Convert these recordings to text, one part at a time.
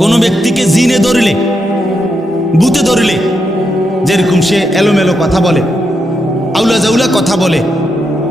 কোনো ব্যক্তিকে জিনে ধরলে বুতে ধরলে যেরকম সে এলোমেলো কথা বলে আউলা জাউলা কথা বলে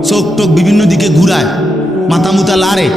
চোখ টোক বিভিন্ন দিকে ঘুরায় মাথা মুতা লারে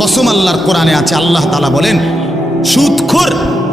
কসম আল্লাহর কোরআনে আছে আল্লাহ তালা বলেন সুদখোর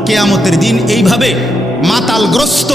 কেয়ামতের দিন এইভাবে মাতালগ্রস্ত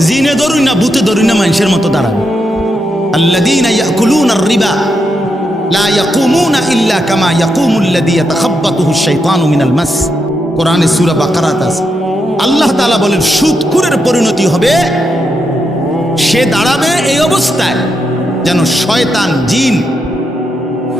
জিনে ধরুন না বুতে ধরুন না মানুষের মতো দাঁড়াবে الذين يأكلون الربا لا يقومون إلا كما يقوم الذي يتخبطه الشيطان من المس কোরআনে সুরা বাকারাত আছে। আল্লাহ তাআলা বলেন সুৎকুরের পরিণতি হবে, সে দাঁড়াবে এই অবস্থায় যেন শয়তান, জিন,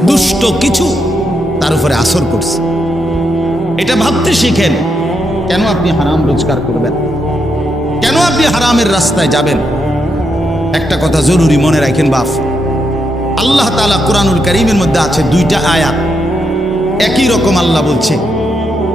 দুষ্ট কিছু তার উপরে আসর করছে। এটা ভাবতে শিখেন, কেন আপনি হারাম রোজগার করবেন? কেন আপনি হারামের রাস্তায় যাবেন? একটা কথা জরুরি মনে রাখেন বাপ। আল্লাহ তালা কোরআনুল করিমের মধ্যে আছে দুইটা আয়াত। একই রকম আল্লাহ বলছে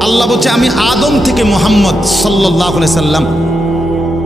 আল্লাহ বলছে, আমি আদম থেকে মোহাম্মদ সাল্লাহ সাল্লাম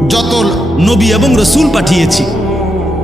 যত নবী এবং রসুল পাঠিয়েছি,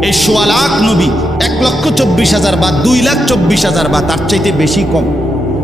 এই সোয়া লাখ নবী এক লক্ষ চব্বিশ হাজার বা দুই লাখ চব্বিশ হাজার বা তার চাইতে বেশি কম।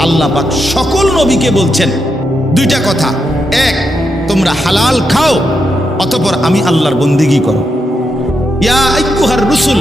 আল্লাহ পাক সকল নবীকে বলছেন, দুইটা কথা। এক, তোমরা হালাল খাও, অতপর আমি আল্লাহর বন্দিগি করো। ইয়া রুসুল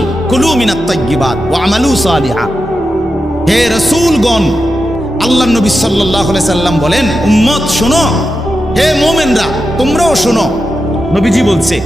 হে রাসূলগণ আল্লাহ নবী আলাইহি সাল্লাম বলেন, উম্মত, শোনো। হে মুমিনরা, তোমরাও শোনো। নবীজি বলছে,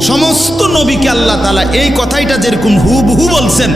সমস্ত নবীকে আল্লাহ তাআলা এই কথাইটা যেরকম হুবহু বলছেন,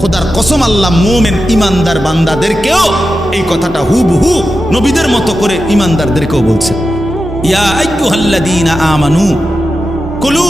খোদার কসম আল্লাহ মোমেন ইমানদার বান্দাদেরকেও এই কথাটা হুবহু নবীদের মতো করে ইমানদারদেরকেও বলছে। ইয়া আমানু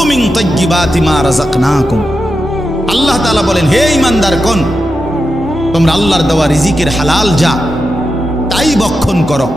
মিন আল্লাহ তাআলা বলেন, হে ইমানদার কোন তোমরা আল্লাহর দেওয়া রিজিকের হালাল যা, তাই বক্ষণ করো।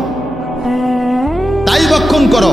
তাই বক্ষণ করো।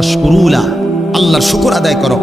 অশকুরুলা আল্লাহর শুকর আদায় করো।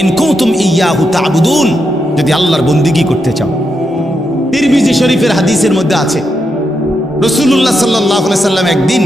ইন কুনতুম ইয়াহু তা'বুদুন, যদি আল্লাহর বন্দিগি করতে চাও। তিরমিজি শরীফের হাদিসের মধ্যে আছে রসুল্লাহ সাল্লাহ সাল্লাম একদিন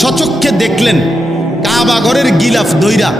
সচক্ষে দেখলেন কাবাগরের গিলাফ দৈরা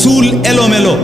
চুল এলোমেলো,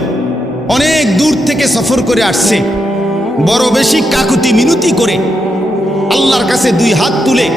অনেক দূর থেকে সফর করে আসছে। বড় বেশি কাকুতি মিনতি করে আল্লাহর কাছে দুই হাত তুলে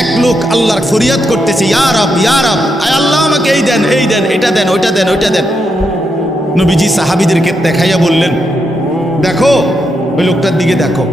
এক লোক আল্লাহর ফরিয়াদ করতেছে ইয়ারব ইয়ারব আয় আল্লাহ আমাকে এই দেন এই দেন, এটা দেন, ওইটা দেন ওইটা দেন। নবীজি সাহাবিদেরকে দেখাইয়া বললেন, দেখো, ওই লোকটার দিকে দেখো।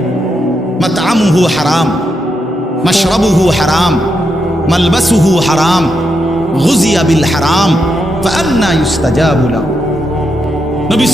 মাতামুহু হারাম, মাশরাবুহু হারাম, মালবাসুহু হারাম, গুজিয়া বিল হারাম নবী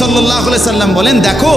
আলাইহি সাল্লাম বলেন, দেখো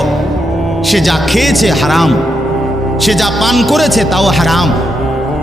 সে যা খেয়েছে হারাম। সে যা পান করেছে তাও হারাম।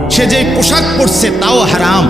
সে যে পোশাক পরছে তাও হারাম।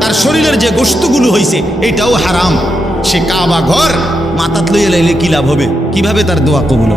তার শরীরের যে গোস্তগুলো হয়েছে এটাও হারাম। সে কাবা ঘর, মাতাত লইয়ে লাইলে কি লাভ হবে? কীভাবে তার দোয়া কবুল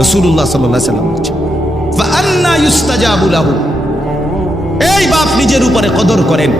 রসুল্লাহ সাল্লাহ সাল্লাম বলছে ফাআন্না ইউস্তাজাবু লাহু। এই বাপ নিজের উপরে কদর করেন,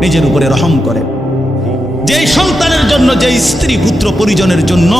নিজের উপরে রহম করেন। যেই সন্তানের জন্য যে স্ত্রী পুত্র পরিজনের জন্য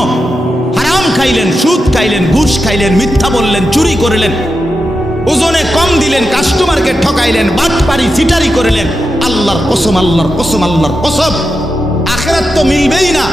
হারাম খাইলেন, সুদ খাইলেন, ঘুষ খাইলেন, মিথ্যা বললেন, চুরি করলেন, ওজনে কম দিলেন কাস্টমারকে ঠকাইলেন বাটপারি সিটারি করলেন। আল্লাহর কসম আল্লাহর কসম আল্লাহর কসম। আখেরাত তো মিলবেই না,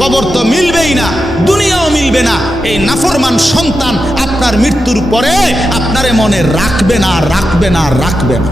কবর তো মিলবেই না, দুনিয়াও মিলবে না। এই নাফরমান সন্তান আপনার মৃত্যুর পরে আপনারে মনে রাখবে না রাখবে না রাখবে না।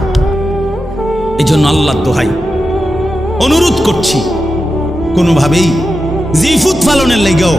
এই জন্য আল্লাহ দোহাই। অনুরোধ করছি, কোনোভাবেই জিফুত পালনের লেগেও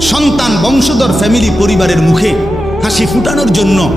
সন্তান বংশধর ফ্যামিলি পরিবারের মুখে হাসি ফুটানোর জন্য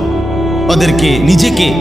ওদেরকে নিজেকে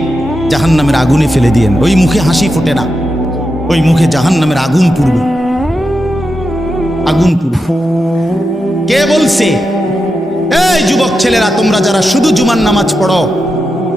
জাহান্নামের আগুনে ফেলে দিয়েন। ওই মুখে হাসি ফোটে না। ওই মুখে জাহান্নামের আগুন পুড়বে। আগুন পুড়বে। কে বলছে, এই যুবক ছেলেরা, তোমরা যারা শুধু জুমার নামাজ পড়ো,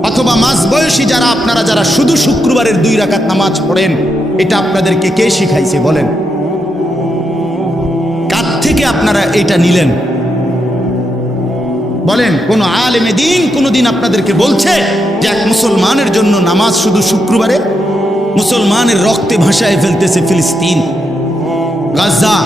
অথবা মাস বয়সী যারা, আপনারা যারা শুধু শুক্রবারের দুই রাকাত নামাজ পড়েন, এটা আপনাদেরকে কে শিখাইছে বলেন? কার থেকে আপনারা এটা নিলেন? বলেন, কোন আলেমে দিন কোনোদিন আপনাদেরকে বলছে যে এক মুসলমানের জন্য নামাজ শুধু শুক্রবারে? মুসলমানের রক্তে ভাসায় ফেলতেছে ফিলিস্তিন। গাজা,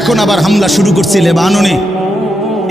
এখন আবার হামলা শুরু করছে লেবাননে।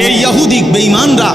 এই ইহুদি বেঈমানরা,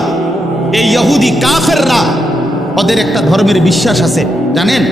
এই ইহুদি কাফেররা, ওদের একটা ধর্মের বিশ্বাস আছে, জানেন?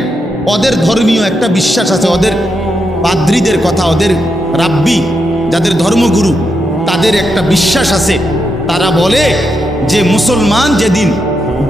ওদের ধর্মীয় একটা বিশ্বাস আছে, ওদের পাদ্রীদের কথা, ওদের রাব্বি, যাদের ধর্মগুরু, তাদের একটা বিশ্বাস আছে। তারা বলে যে মুসলমান যেদিন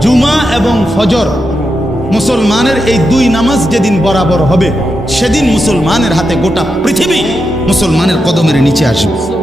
জুমা এবং ফজর, মুসলমানের এই দুই নামাজ যেদিন বরাবর হবে, সেদিন মুসলমানের হাতে গোটা পৃথিবী মুসলমানের কদমের নিচে আসবে।